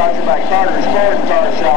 by Carter Sport Car Salvage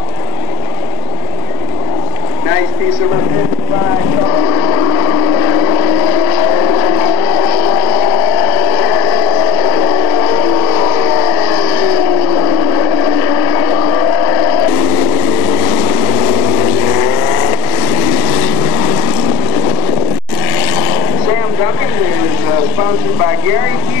uh, by Gary Hughes,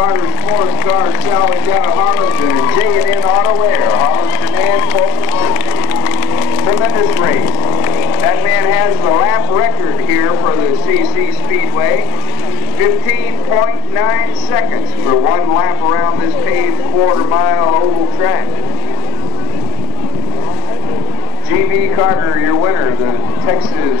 G.B. Carter, your winner, the Texas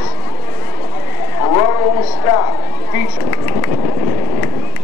Pro Stock feature.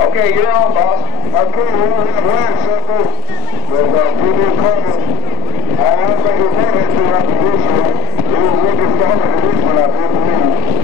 Okay, you're on, boss. Okay, we're going to have something with uh, G.B. Carter. I don't think we're going to do after this one. We were looking forward to this one, I believe.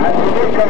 I think this comes all the way up here from Harlingen all the way to Wayne. Your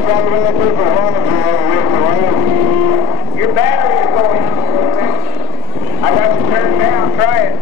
battery is going. I got you turned down. Try it.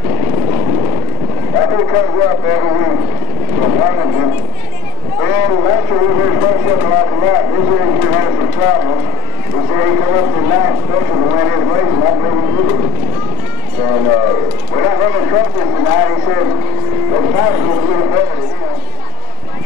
That do comes up every week from last year we were supposed to like that. This year we had some problems. He said he come up to nine special to win his believe he did. And uh, we're not running trumpets tonight. He said the time's going to be better, you know.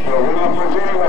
So we're going to him a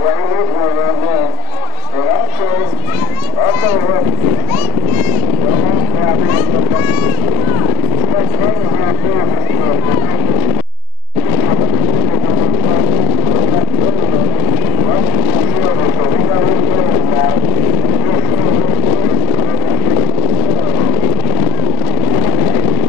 where he is one right now. And also, also, uh, well, I think it's something. Let's go around here. uh,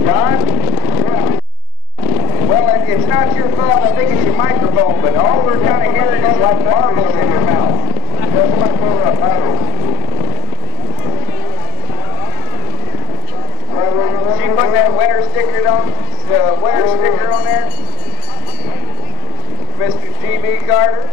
Don? Well, it- it's not your fault. I think it's your microphone, but all we're kind of hearing is like marbles in your mouth. She put that winner sticker on, uh, winner sticker on there? Mr. G.B. Carter?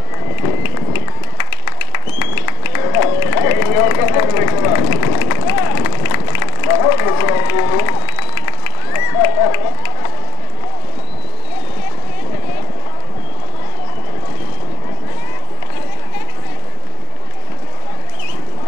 There you go, get that fixed up.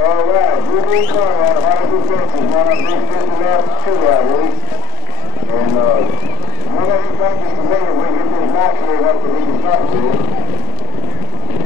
All right, Ruby Conrad, Harvey Benson, one of these fifty last two, I believe. One of these together, we get this match here up to these top two.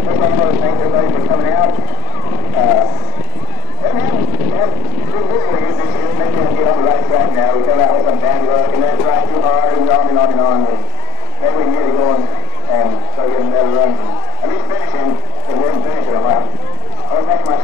That's one of the things everybody's been coming out. Uh, and yeah, this we'll get on the right track now. We come out with some and too hard and on and on and on. And we and start getting better runs. At least finishing, and then finish it a lap. I want to thank my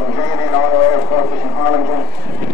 and J&N in Harlingen.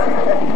Thank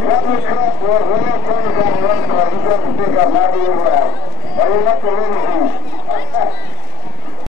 you.